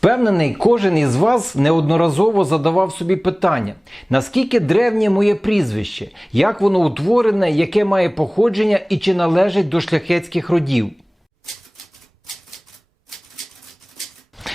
Впевнений, кожен із вас неодноразово задавав собі питання, наскільки древнє моє прізвище, як воно утворене, яке має походження і чи належить до шляхетських родів.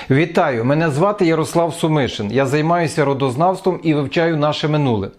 Вітаю! Мене звати Ярослав Сумишин. Я займаюся родознавством і вивчаю наше минуле.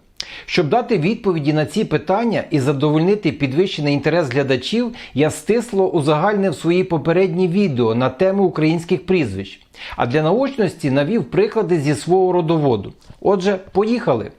Щоб дати відповіді на ці питання і задовольнити підвищений інтерес глядачів, я стисло узагальнив свої попередні відео на тему українських прізвищ. А для наочності навів приклади зі свого родоводу. Отже, поїхали!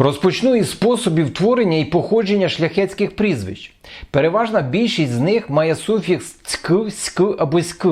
Розпочну із способів творення і походження шляхетських прізвищ. Переважна більшість з них має суфікс цк, ськ або ськ.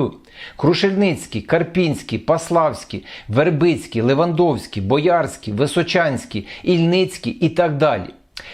Крушельницький, Карпінський, Паславський, Вербицький, Левандовський, Боярський, Височанський, Ільницький і так далі.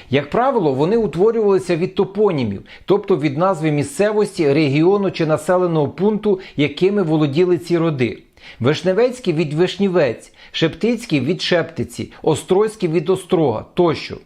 Як правило, вони утворювалися від топонімів, тобто від назви місцевості, регіону чи населеного пункту, якими володіли ці роди. Вишневецький від Вишнівець, Шептицький від Шептиці, Острозький від Острога тощо.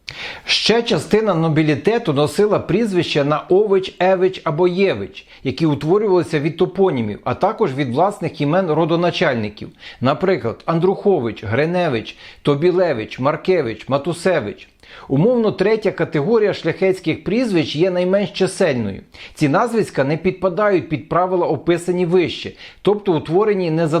Ще частина нобілітету носила прізвища на Ович, Евич або Євич, які утворювалися від топонімів, а також від власних імен родоначальників, наприклад, Андрухович, Гриневич, Тобілевич, Маркевич, Матусевич. Умовно, третя категорія шляхетських прізвищ є найменш чисельною. Ці назвиська не підпадають під правила, описані вище, тобто утворені не за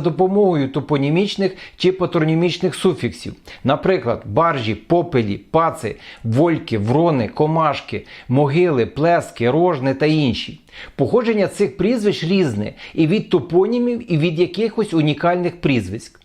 допомогою топонімічних чи патронімічних суфіксів. Наприклад, баржі, попелі, паци, вольки, врони, комашки, могили, плески, рожни та інші. Походження цих прізвищ різне і від топонімів, і від якихось унікальних прізвиськ.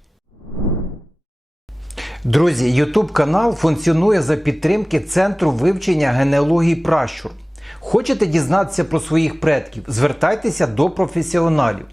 Друзі, YouTube канал функціонує за підтримки Центру вивчення генеалогії пращур. Хочете дізнатися про своїх предків? Звертайтеся до професіоналів.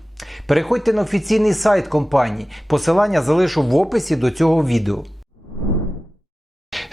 Переходьте на офіційний сайт компанії. Посилання залишу в описі до цього відео.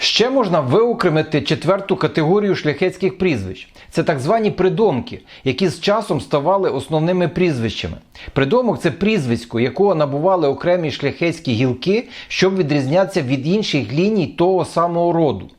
Ще можна виокремити четверту категорію шляхетських прізвищ. Це так звані придомки, які з часом ставали основними прізвищами. Придомок це прізвисько, якого набували окремі шляхетські гілки, щоб відрізнятися від інших ліній того самого роду.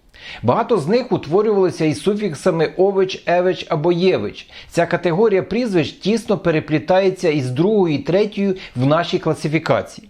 Багато з них утворювалися із суфіксами ович, евич або євич. Ця категорія прізвищ тісно переплітається із другою і третьою в нашій класифікації.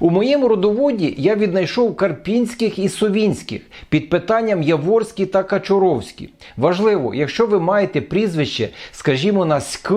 У моєму родоводі я віднайшов карпінських і совінських під питанням Яворський та Качуровський. Важливо, якщо ви маєте прізвище, скажімо, на СК,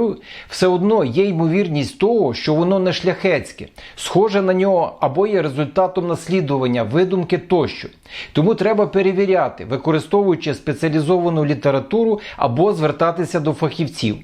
все одно є ймовірність того, що воно не шляхетське, схоже на нього або є результатом наслідування, видумки тощо. Тому треба перевіряти, використовуючи спеціалізовану літературу або звертатися до фахівців.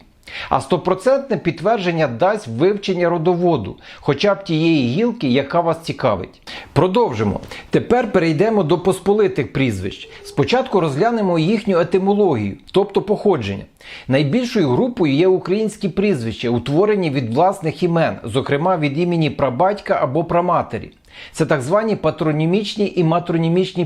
А стопроцентне підтвердження дасть вивчення родоводу, хоча б тієї гілки, яка вас цікавить. Продовжимо. Тепер перейдемо до посполитих прізвищ. Спочатку розглянемо їхню етимологію, тобто походження. Найбільшою групою є українські прізвища, утворені від власних імен, зокрема від імені прабатька або праматері. Це так звані патронімічні і матронімічні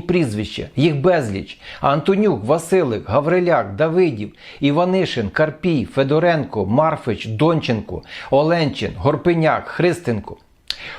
прізвища, їх безліч. Антонюк, Василик, Гавриляк, Давидів, Іванишин, Карпій, Федоренко, Марфич, Донченко, Оленчин, Горпеняк, Христенко.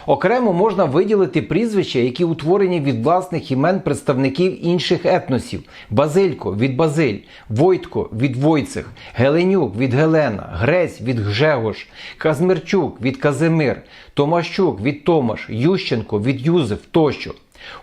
Окремо можна виділити прізвища, які утворені від власних імен представників інших етносів: Базилько від Базиль, Войтко від Войцех, Геленюк від Гелена, Грець від Гжегош, Казмирчук від Казимир, Томащук від Томаш, Ющенко від Юзеф тощо.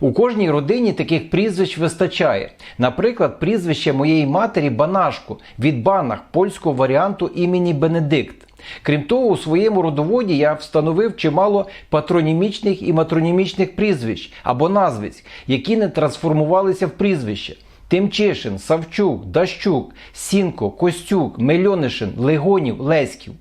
У кожній родині таких прізвищ вистачає. Наприклад, прізвище моєї матері Банашко від Банах польського варіанту імені Бенедикт. Крім того, у своєму родоводі я встановив чимало патронімічних і матронімічних прізвищ або назвиць, які не трансформувалися в прізвище. Тимчишин, Савчук, Дащук, Сінко, Костюк, Мельонишин, Легонів, Леськів.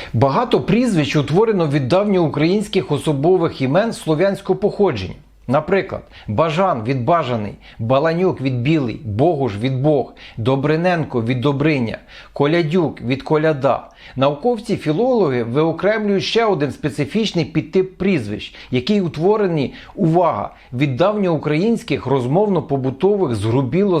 Багато прізвищ утворено від давньоукраїнських особових імен слов'янського походження. Наприклад, Бажан від Бажаний, Баланюк від Білий, Богуш від Бог, Добриненко від Добриня, Колядюк від Коляда. Науковці-філологи виокремлюють ще один специфічний підтип прізвищ, який утворений, увага, від давньоукраїнських розмовно-побутових згрубіло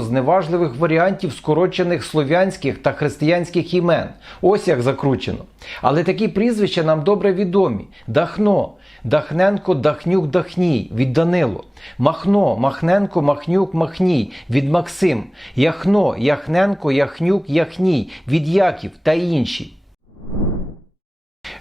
зневажливих варіантів скорочених слов'янських та християнських імен. Ось як закручено. Але такі прізвища нам добре відомі: Дахно, Дахненко, Дахнюк, Дахній від Данило, Махно, Махненко, Махнюк, Махній від Максим, Яхно, Яхненко, Яхнюк, Яхній від Яків та інші.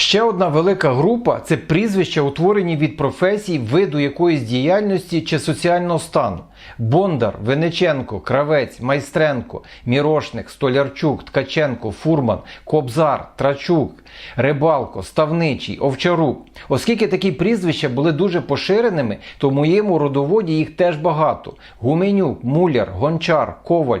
Ще одна велика група це прізвища, утворені від професій, виду якоїсь діяльності чи соціального стану. Бондар, Венеченко, Кравець, Майстренко, Мірошник, Столярчук, Ткаченко, Фурман, Кобзар, Трачук, Рибалко, Ставничий, Овчарук. Оскільки такі прізвища були дуже поширеними, то в моєму родоводі їх теж багато: Гуменюк, Муляр, Гончар, Коваль,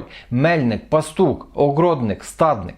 Мельник, Пастук, Огродник, Стадник.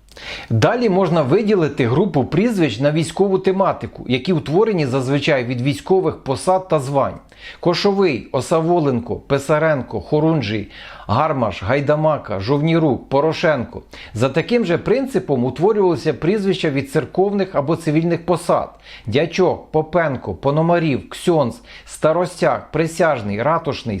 Далі можна виділити групу прізвищ на військову тематику, які утворені зазвичай від військових посад та звань. Кошовий, Осаволенко, Писаренко, Хорунжий, Гармаш, Гайдамака, Жовнірук, Порошенко. За таким же принципом утворювалися прізвища від церковних або цивільних посад: Дячок, Попенко, Пономарів, Ксьонз, Старостяк, Присяжний, Ратушний,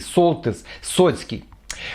Солтис, Соцький.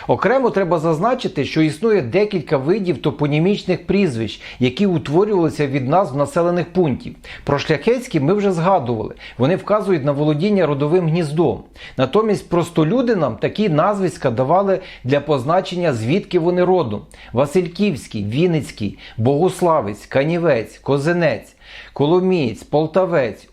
Окремо треба зазначити, що існує декілька видів топонімічних прізвищ, які утворювалися від назв населених пунктів. Про шляхетські ми вже згадували. Вони вказують на володіння родовим гніздом. Натомість простолюдинам такі назвиська давали для позначення, звідки вони родом: Васильківський, Вінницький, Богуславець, Канівець, Козинець, Коломієць, Полтавець,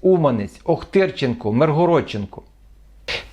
Уманець, Охтирченко, Миргородченко.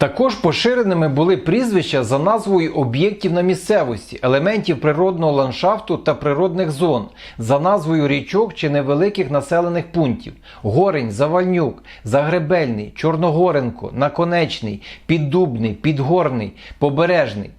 Також поширеними були прізвища за назвою об'єктів на місцевості, елементів природного ландшафту та природних зон, за назвою річок чи невеликих населених пунктів: Горень, Завальнюк, Загребельний, Чорногоренко, Наконечний, Піддубний, Підгорний, Побережний.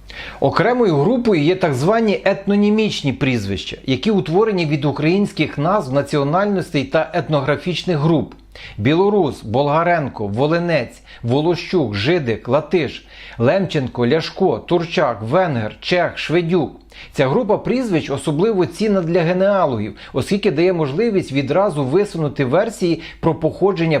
Окремою групою є так звані етнонімічні прізвища, які утворені від українських назв національностей та етнографічних груп. Білорус, Болгаренко, Волинець, Волощук, Жидик, Латиш, Лемченко, Ляшко, Турчак, Венгер, Чех, Шведюк. Ця група прізвищ особливо цінна для генеалогів, оскільки дає можливість відразу висунути версії про походження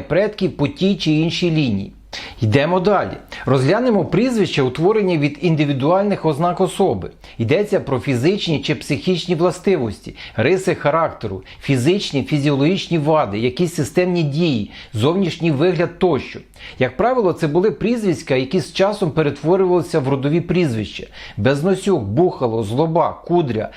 предків по тій чи іншій лінії. Йдемо далі. Розглянемо прізвища, утворені від індивідуальних ознак особи. Йдеться про фізичні чи психічні властивості, риси характеру, фізичні, фізіологічні вади, якісь системні дії, зовнішній вигляд тощо. Як правило, це були прізвиська, які з часом перетворювалися в родові прізвища: Безносюк, Бухало, Злоба, Кудря,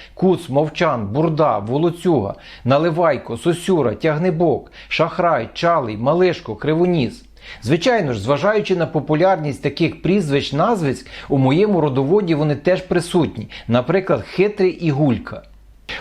Куц, Мовчан, Бурда, Волоцюга, Наливайко, Сосюра, Тягнебок, Шахрай, Чалий, Малишко, Кривоніс. Звичайно ж, зважаючи на популярність таких прізвищ назвиськ, у моєму родоводі вони теж присутні, наприклад, хитрий і гулька.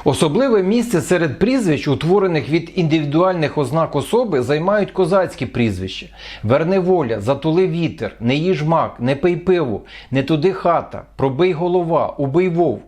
Особливе місце серед прізвищ, утворених від індивідуальних ознак особи, займають козацькі прізвища: Верневоля, Затули вітер, Не їж мак, не пий пиво, не туди хата, пробий голова, убий вов.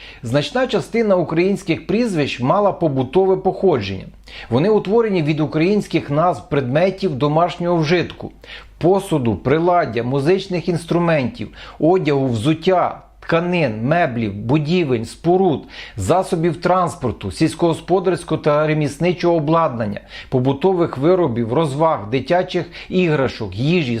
Значна частина українських прізвищ мала побутове походження. Вони утворені від українських назв предметів домашнього вжитку, посуду, приладдя, музичних інструментів, одягу, взуття, тканин, меблів, будівель, споруд, засобів транспорту, сільськогосподарського та ремісничого обладнання, побутових виробів, розваг, дитячих іграшок, їжі,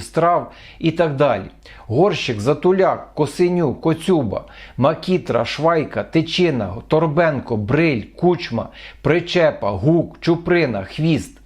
страв і так далі. Горщик, затуляк, косиню, коцюба, макітра, швайка, тичина, торбенко, бриль, кучма, причепа, гук, чуприна, хвіст.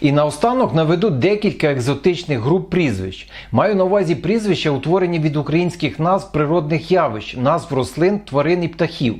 І наостанок наведу декілька екзотичних груп прізвищ. Маю на увазі прізвища, утворені від українських назв природних явищ, назв рослин, тварин і птахів.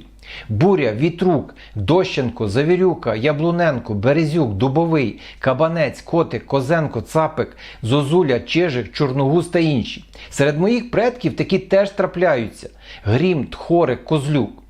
Буря, вітрук, дощенко, завірюка, яблуненко, березюк, дубовий, кабанець, котик, козенко, цапик, зозуля, чижик, чорногуз та інші. Серед моїх предків такі теж трапляються: грім, тхорик, козлюк.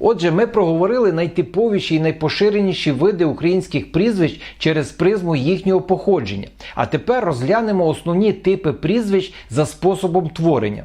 Отже, ми проговорили найтиповіші і найпоширеніші види українських прізвищ через призму їхнього походження. А тепер розглянемо основні типи прізвищ за способом творення.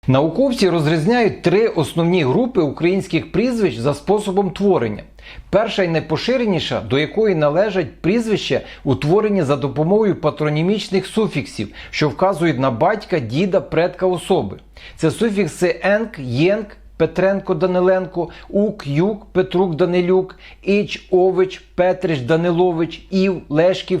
Науковці розрізняють три основні групи українських прізвищ за способом творення. Перша і найпоширеніша, до якої належать прізвища, утворені за допомогою патронімічних суфіксів, що вказують на батька, діда, предка особи. Це суфікси енк, єнк, Петренко Даниленко, Ук, Юк, Петрук Данилюк, Іч, Ович, Петрич Данилович, Ів, Лешків,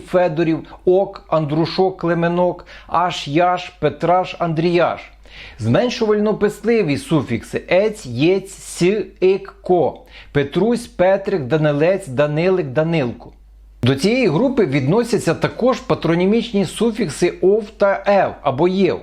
Федорів, Ок, Андрушок, Клеменок, Аш, Яш, Петраш, Андріяш. Зменшувально писливі суфікси ець, єць, с, ик, ко. Петрусь, Петрик, Данилець, Данилик, Данилко. До цієї групи відносяться також патронімічні суфікси ов та ев або єв.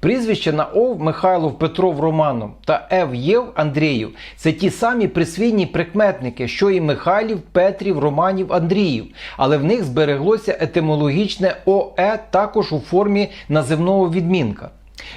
Прізвища на ов Михайлов Петров Романом та ев Єв Андріїв це ті самі присвійні прикметники, що і Михайлів, Петрів, Романів, Андріїв, але в них збереглося етимологічне ОЕ також у формі називного відмінка.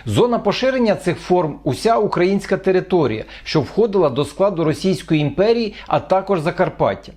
Зона поширення цих форм уся українська територія, що входила до складу Російської імперії, а також Закарпаття.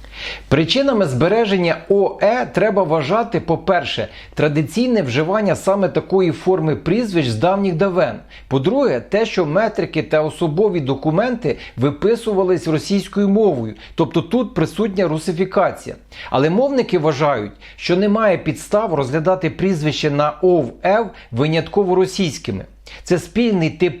Причинами збереження ОЕ треба вважати, по-перше, традиційне вживання саме такої форми прізвищ з давніх давен. По-друге, те, що метрики та особові документи виписувались російською мовою, тобто тут присутня русифікація. Але мовники вважають, що немає підстав розглядати прізвище на ОВ ЕВ винятково російськими. Це спільний тип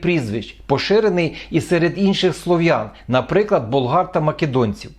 прізвищ, поширений і серед інших слов'ян, наприклад, болгар та македонців.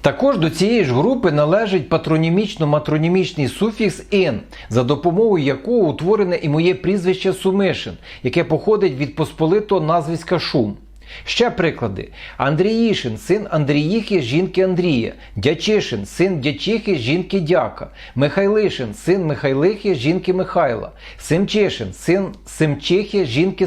Також до цієї ж групи належить патронімічно-матронімічний суфікс «ин», за допомогою якого утворене і моє прізвище Сумишин, яке походить від посполитого назвиська Шум. Ще приклади: Андріїшин, син Андріїхи, жінки Андрія, Дячишин, син Дячихи, жінки Дяка, Михайлишин, син Михайлихи, жінки Михайла, Семчишин, син Семчихи, жінки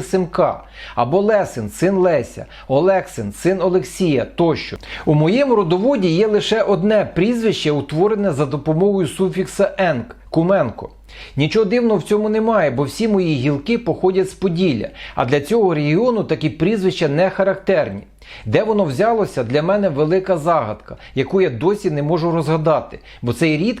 Семка, або Лесин, син Леся, Олексин, син Олексія тощо. У моєму родоводі є лише одне прізвище, утворене за допомогою суфікса «енк» Куменко. Нічого дивного в цьому немає, бо всі мої гілки походять з Поділля, а для цього регіону такі прізвища не характерні. Де воно взялося, для мене велика загадка, яку я досі не можу розгадати, бо цей рід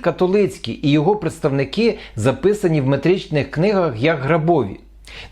католицький і його представники записані в метричних книгах як грабові.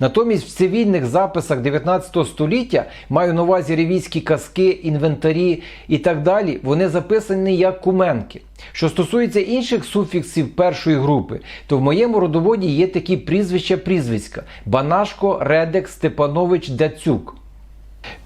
Натомість в цивільних записах 19 століття маю на увазі ревійські казки, інвентарі і так далі. Вони записані як куменки. Що стосується інших суфіксів першої групи, то в моєму родоводі є такі прізвища прізвиська: Банашко, Редек, Степанович, Дацюк.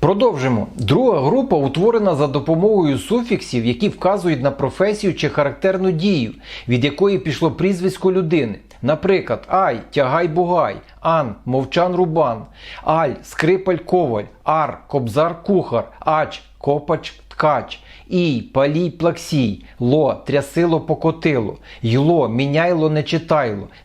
Продовжимо. Друга група утворена за допомогою суфіксів, які вказують на професію чи характерну дію, від якої пішло прізвисько людини. Наприклад, Ай, тягай бугай, Ан, мовчан рубан, Аль, скрипаль коваль, Ар, кобзар кухар, Ач, копач ткач, Ій, палій плаксій, Ло, трясило покотило, Йло, міняйло не читайло,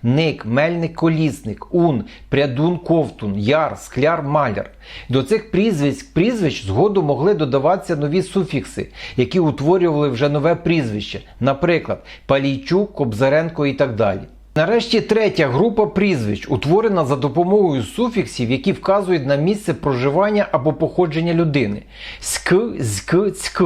Ник, мельник колісник, Ун, прядун ковтун, Яр, скляр маляр. До цих прізвищ, прізвищ згодом могли додаватися нові суфікси, які утворювали вже нове прізвище, наприклад, Палійчук, Кобзаренко і так далі. Нарешті третя група прізвищ, утворена за допомогою суфіксів, які вказують на місце проживання або походження людини. Ск, зк, цк,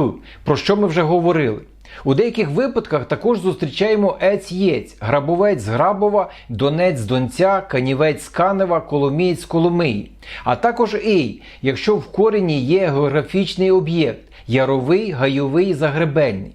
про що ми вже говорили. У деяких випадках також зустрічаємо ець-єць, грабовець з Грабова, донець з Донця, канівець з Канева, коломієць з Коломиї. А також ей, якщо в корені є географічний об'єкт яровий, гайовий, загребельний.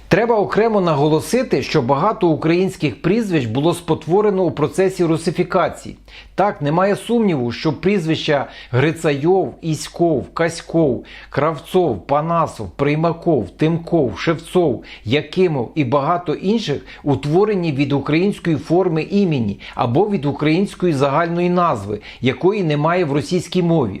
Треба окремо наголосити, що багато українських прізвищ було спотворено у процесі русифікації. Так, немає сумніву, що прізвища Грицайов, Іськов, Каськов, Кравцов, Панасов, Приймаков, Тимков, Шевцов, Якимов і багато інших утворені від української форми імені або від української загальної назви, якої немає в російській мові.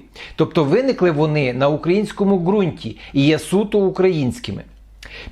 Тобто виникли вони на українському ґрунті і є суто українськими.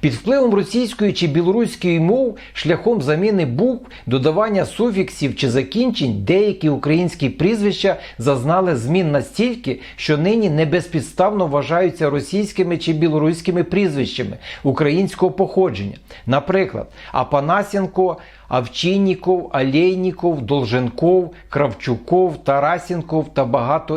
Під впливом російської чи білоруської мов шляхом заміни букв, додавання суфіксів чи закінчень деякі українські прізвища зазнали змін настільки, що нині не безпідставно вважаються російськими чи білоруськими прізвищами українського походження. Наприклад, Апанасенко, Авчинніков, Алейніков, Долженков, Кравчуков, Тарасенков та багато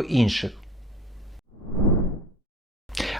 інших.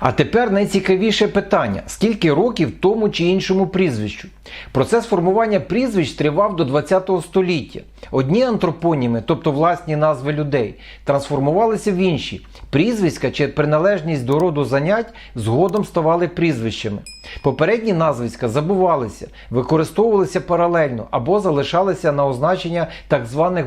А тепер найцікавіше питання: скільки років тому чи іншому прізвищу? Процес формування прізвищ тривав до ХХ століття. Одні антропоніми, тобто власні назви людей, трансформувалися в інші. Прізвиська чи приналежність до роду занять згодом ставали прізвищами. Попередні назвиська забувалися, використовувалися паралельно або залишалися на означення так званих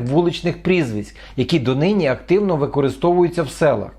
вуличних прізвиськ, які донині активно використовуються в селах.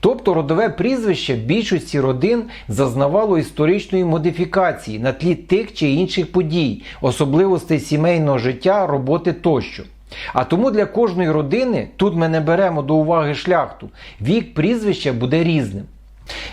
Тобто родове прізвище в більшості родин зазнавало історичної модифікації на тлі тих чи інших подій, особливостей сімейного життя, роботи тощо. А тому для кожної родини, тут ми не беремо до уваги шляхту, вік прізвища буде різним.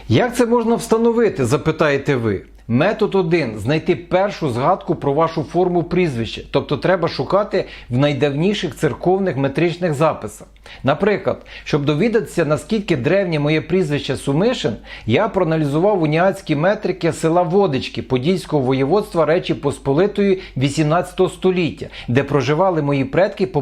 Як це можна встановити, запитаєте ви? Метод 1. Знайти першу згадку про вашу форму прізвища. Тобто треба шукати в найдавніших церковних метричних записах. Наприклад, щоб довідатися, наскільки древнє моє прізвище Сумишин, я проаналізував уніатські метрики села Водички Подільського воєводства Речі Посполитої 18 століття, де проживали мої предки по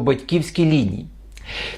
батьківській лінії.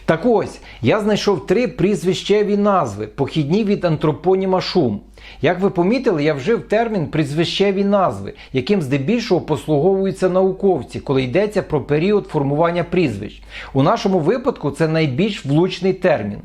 Так ось, я знайшов три прізвищеві назви, похідні від антропоніма шум. Як ви помітили, я вжив термін прізвищеві назви, яким здебільшого послуговуються науковці, коли йдеться про період формування прізвищ. У нашому випадку це найбільш влучний термін.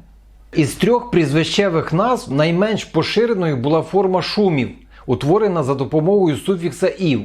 Із трьох прізвищевих назв найменш поширеною була форма шумів, утворена за допомогою суфікса ів.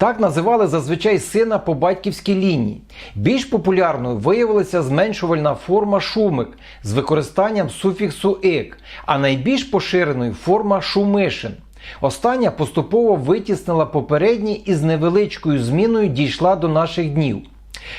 Так називали зазвичай сина по батьківській лінії. Більш популярною виявилася зменшувальна форма шумик з використанням суфіксу ик, а найбільш поширеною форма шумишин. Остання поступово витіснила попередні і з невеличкою зміною дійшла до наших днів.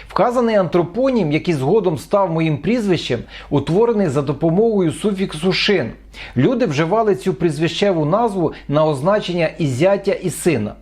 Вказаний антропонім, який згодом став моїм прізвищем, утворений за допомогою суфіксу шин. Люди вживали цю прізвищеву назву на означення і зятя і сина.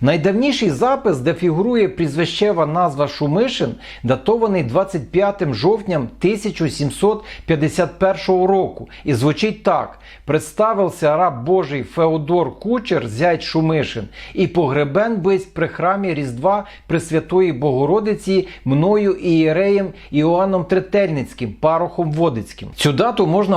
Найдавніший запис, де фігурує прізвищева назва Шумишин, датований 25 жовтня 1751 року, і звучить так: представився раб Божий Феодор Кучер, зять Шумишин, і погребен бись при храмі Різдва Пресвятої Богородиці мною ієреєм Іоанном Третельницьким, парохом Водицьким. Цю дату можна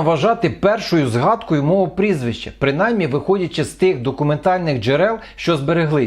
вважати першою згадкою мого прізвища, принаймні виходячи з тих документальних джерел, що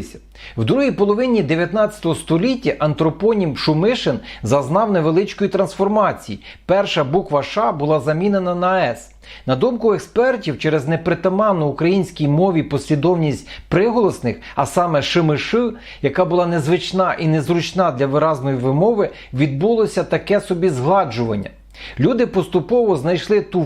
збереглися. В другій половині 19 століття антропонім Шумишин зазнав невеличкої трансформації. Перша буква Ш була замінена на С. На думку експертів, через непритаманну українській мові послідовність приголосних, а саме шимиши, яка була незвична і незручна для виразної вимови, відбулося таке собі згладжування. Люди поступово знайшли ту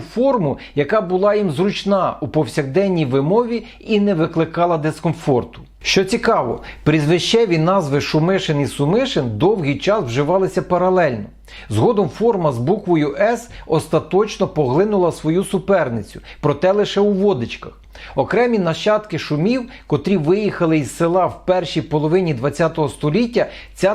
форму, яка була їм зручна у повсякденній вимові і не викликала дискомфорту. Що цікаво, прізвищеві назви Шумишин і Сумишин довгий час вживалися паралельно. Згодом форма з буквою С остаточно поглинула свою суперницю, проте лише у водичках. Окремі нащадки шумів, котрі виїхали із села в першій половині ХХ століття, ця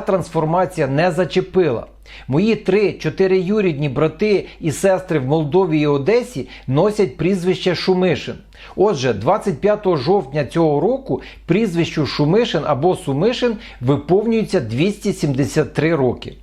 трансформація не зачепила. Мої три чотириюрідні брати і сестри в Молдові і Одесі носять прізвище Шумишин. Отже, 25 жовтня цього року прізвищу Шумишин або Сумишин виповнюється 273 роки.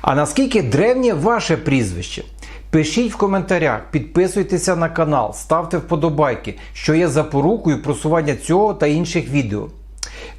А наскільки древнє ваше прізвище? Пишіть в коментарях, підписуйтеся на канал, ставте вподобайки, що є запорукою просування цього та інших відео.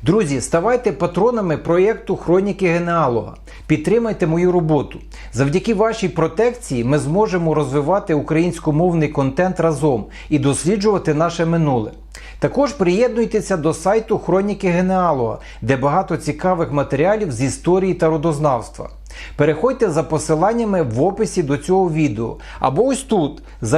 Друзі, ставайте патронами проєкту Хроніки Генеалога. Підтримайте мою роботу. Завдяки вашій протекції ми зможемо розвивати українськомовний контент разом і досліджувати наше минуле. Також приєднуйтеся до сайту Хроніки Генеалога, де багато цікавих матеріалів з історії та родознавства. Переходьте за посиланнями в описі до цього відео або ось тут за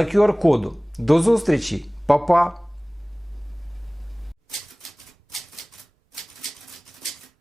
QR-кодом. До зустрічі, Па-па!